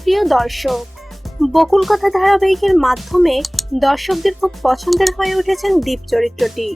প্রিয় দর্শক, বকুল কথা ধারাবাহিকের মাধ্যমে দর্শকদের খুব পছন্দের হয়ে উঠেছেন দীপ চরিত্রটি।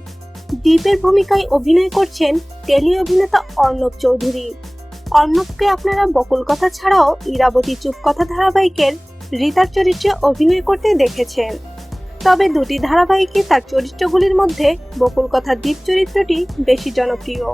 দীপের ভূমিকায় অভিনয় করছেন টেলি অভিনেতা অর্ণব চৌধুরী। অর্ণবকে আপনারা বকুল কথা ছাড়াও ইরাবতী চুপ কথা ধারাবাহিকের রীতার চরিত্রে অভিনয় করতে দেখেছেন। তবে দুটি ধারাবাহিকে তার চরিত্রগুলির মধ্যে বকুল কথা দ্বীপ চরিত্রটি বেশি জনপ্রিয়।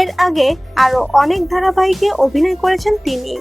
এর আগে আরও অনেক ধারাবাহিকে অভিনয় করেছেন তিনি।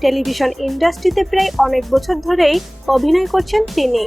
টেলিভিশন ইন্ডাস্ট্রিতে প্রায় অনেক বছর ধরেই অভিনয় করছেন তিনি।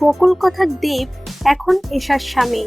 বকুল কথার দ্বীপ এখন এশার স্বামী।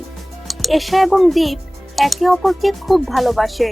এশা এবং দ্বীপ একে অপরকে খুব ভালোবাসে।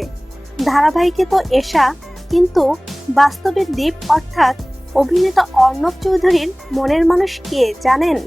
ধারাবাহিকে তো এশা, কিন্তু বাস্তবে দ্বীপ অর্থাৎ অভিনেতা অর্ণব চৌধুরীর মনের মানুষ কে জানেন?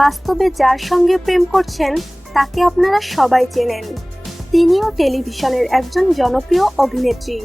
বাস্তবে যার সঙ্গে প্রেম করছেন তাকে আপনারা সবাই চেনেন। তিনিও টেলিভিশনের একজন জনপ্রিয় অভিনেত্রী।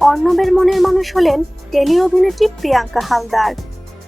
অর্ণবের মনের মানুষ হলেন টেলি অভিনেত্রী প্রিয়াঙ্কা হালদার।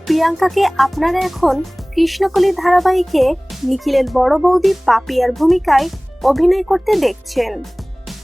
প্রিয়াঙ্কাকে আপনারা এখন কৃষ্ণকলি ধারাবাহিকে নিখিলের বড় বৌদি পাপিয়ার ভূমিকায় অভিনয় করতে দেখছেন।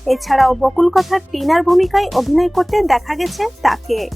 এছাড়াও বকুল কথার টিনার ভূমিকায় অভিনয় করতে দেখা গেছে তাকে।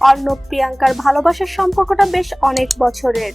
অর্ণব প্রিয়াঙ্কার ভালোবাসার সম্পর্কটা বেশ অনেক বছরের।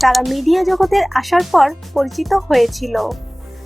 তারা মিডিয়া জগতের আসার পর পরিচিত হয়েছিল।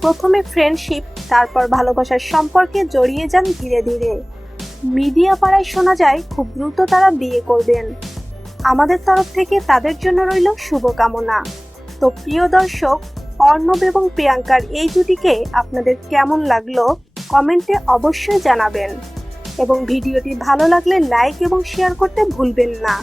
প্রথমে ফ্রেন্ডশিপ তারপর ভালোবাসার সম্পর্কে জড়িয়ে যান ধীরে ধীরে। মিডিয়া পাড়ায় শোনা যায়, খুব দ্রুত তারা বিয়ে করবেন। আমাদের তরফ থেকে তাদের জন্য রইল শুভকামনা। তো প্রিয় দর্শক, অর্ণব এবং প্রিয়াঙ্কার এই জুটিকে আপনাদের কেমন লাগল কমেন্টে অবশ্যই জানাবেন। এবং ভিডিওটি ভালো লাগলে লাইক এবং শেয়ার করতে ভুলবেন না।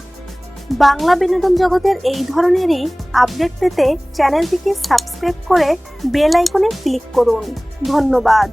বাংলা বিনোদন জগতের এই ধরনেরই আপডেট পেতে চ্যানেলটিকে সাবস্ক্রাইব করে বেল আইকনে ক্লিক করুন। ধন্যবাদ।